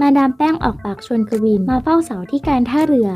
มาดามแป้งออกปากชวนกวินมาเฝ้าเสาที่การท่าเรือ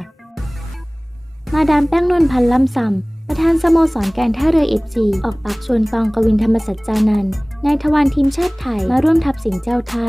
มาดามแป้งนวลพันล่ำซำประธานสโมสรการท่าเรือเอฟซีออกปากชวนปองกวินธรรมสัจจานันท์นายทวารทีมชาติไทยมาร่วมทัพสิงเจ้าท่า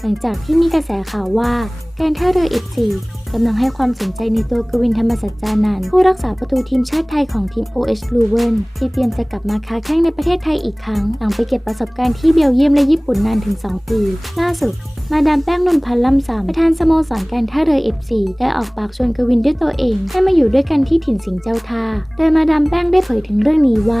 หลังจากที่มีกระแสข่าวว่าการท่าเรือเอฟซี กำลังให้ความสนใจในตัวกวินธรรมสัจจานันท์ผู้รักษาประตูทีมชาติไทยของทีม OH l u v e n ที่เตรียมจะกลับมาค้าแข้งในประเทศไทยอีกครั้ง หลังไปเก็บประสบการณ์ที่เบลเยียมและญี่ปุ่นนานถึง 2 ปี ล่าสุดมาดามแป้งนนพันธ์ล่ำซำประธานสโมสรการท่าเรือ FC ได้ออกปากชวนกวินด้วยตัวเองให้มาอยู่ด้วยกันที่ถิ่นสิงห์เจ้าท่า โดยมาดามแป้งได้เผยถึงเรื่องนี้ว่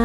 า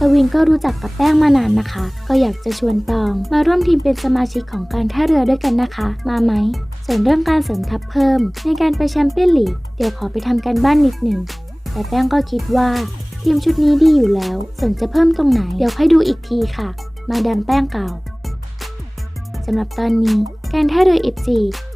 กวินก็รู้จักกับแป้งมานานนะคะ ก็อยากจะชวนตอง มาร่วมทีมเป็นสมาชิกของการท่าเรือด้วยกันนะคะ มาไหม ส่วนเรื่องการเสริมทัพเพิ่ม ในการไปแชมเปี้ยนลีกเดี๋ยวขอไปทำการบ้านนิดหนึ่ง แต่แป้งก็คิดว่า ทีมชุดนี้ดีอยู่แล้ว ส่วนจะเพิ่มตรงไหน เดี๋ยวค่อยดูอีกทีค่ะ มาดามแป้งเก่าสำหรับตอนนี้การท่าเรือ FC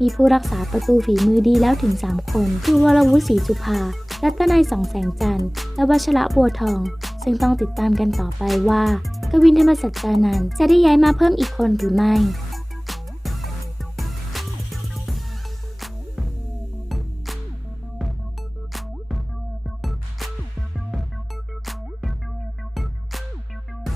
มีผู้รักษาประตูฝีมือดีแล้วถึง 3 คน คือวรวุฒิศรีสุภา รัตนัยสองแสงจันทร์และวัชระบัวทอง ซึ่งต้องติดตามกันต่อไปว่ากวินธรรมสัจจานันจะได้ย้ายมาเพิ่มอีกคนหรือไม่